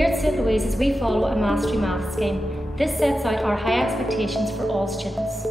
St Louise's we follow a Mastery Maths scheme. This sets out our high expectations for all students.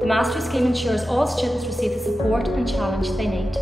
The Mastery scheme ensures all students receive the support and challenge they need.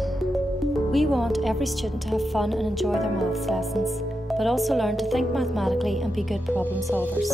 We want every student to have fun and enjoy their maths lessons, but also learn to think mathematically and be good problem solvers.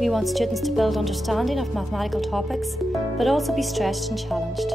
We want students to build understanding of mathematical topics, but also be stretched and challenged.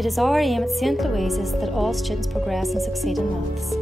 It is our aim at St Louise's that all students progress and succeed in maths.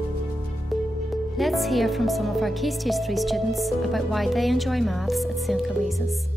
Let's hear from some of our Key Stage 3 students about why they enjoy maths at St Louise's.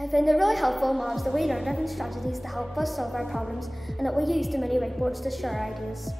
I find it really helpful in maths that we learn different strategies to help us solve our problems and that we use the mini whiteboards to share ideas.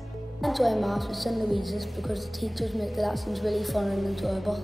I enjoy maths at St Louise's because the teachers make the lessons really fun and enjoyable.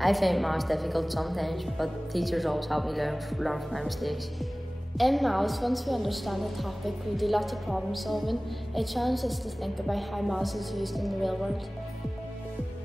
I find maths difficult sometimes, but teachers always help me learn, learn from my mistakes. In maths, once we understand the topic, we do lots of problem solving. It challenges us to think about how maths is used in the real world.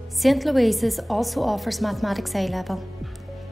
St Louise's also offers Mathematics A Level.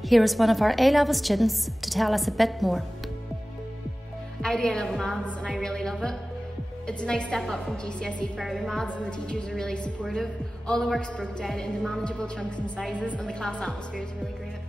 Here is one of our A Level students to tell us a bit more. I do A Level Maths and I really love it. It's a nice step up from GCSE further maths and the teachers are really supportive. All the work's broke down into manageable chunks and sizes and the class atmosphere is really great.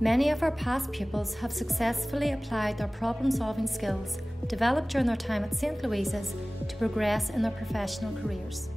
Many of our past pupils have successfully applied their problem solving skills developed during their time at St Louise's to progress in their professional careers.